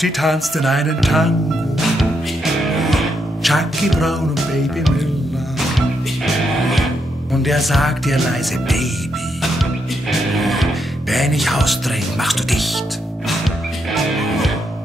sie tanzten einen Tango. Jackie Brown und Baby Miller. Und er sagt ihr leise, Baby, wenn ich ausdring, machst du dicht.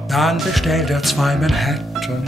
Dann bestellt er zwei Manhattan.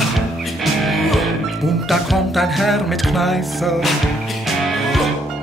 Und da kommt ein Herr mit Kneifer.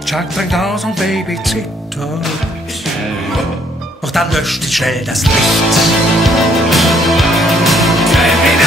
Chuck trinkt aus und Baby zittert. Doch dann löscht sie schnell das Licht. me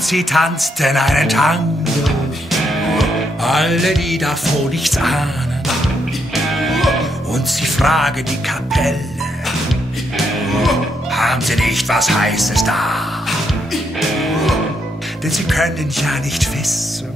Und sie tanzten einen Tango. Alle, die davor nichts ahnen. Und sie fragen die Kapelle. Haben sie nicht was Heißes da? Denn sie können ja nicht wissen,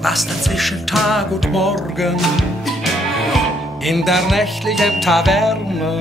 was dazwischen Tag und Morgen in der nächtlichen Taverne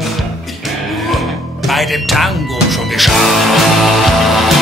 bei dem Tango schon geschah.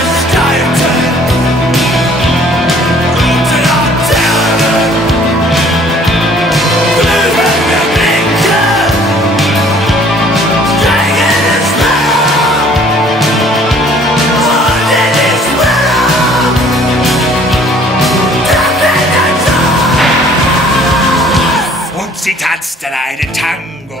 Sie tanzten einen Tango.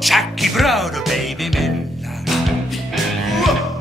Jackie Brown und Baby Miller.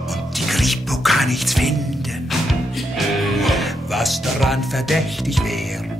Und die Kripo kann nichts finden, was daran verdächtig wäre.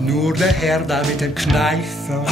Nur der Herr da mit dem Kneifer,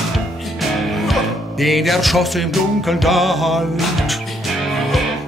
den er schoss im Dunkeln da halt,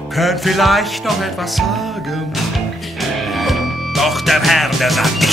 könnt vielleicht noch etwas sagen. Doch der Herr, der sagt.